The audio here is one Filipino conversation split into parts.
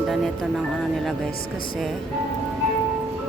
nito ng ano nila guys kasi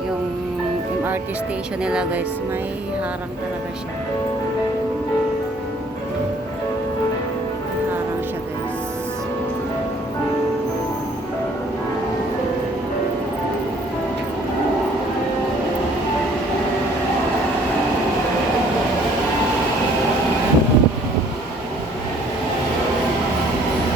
yung MRT station nila guys may harang talaga siya.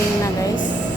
dumating na guys.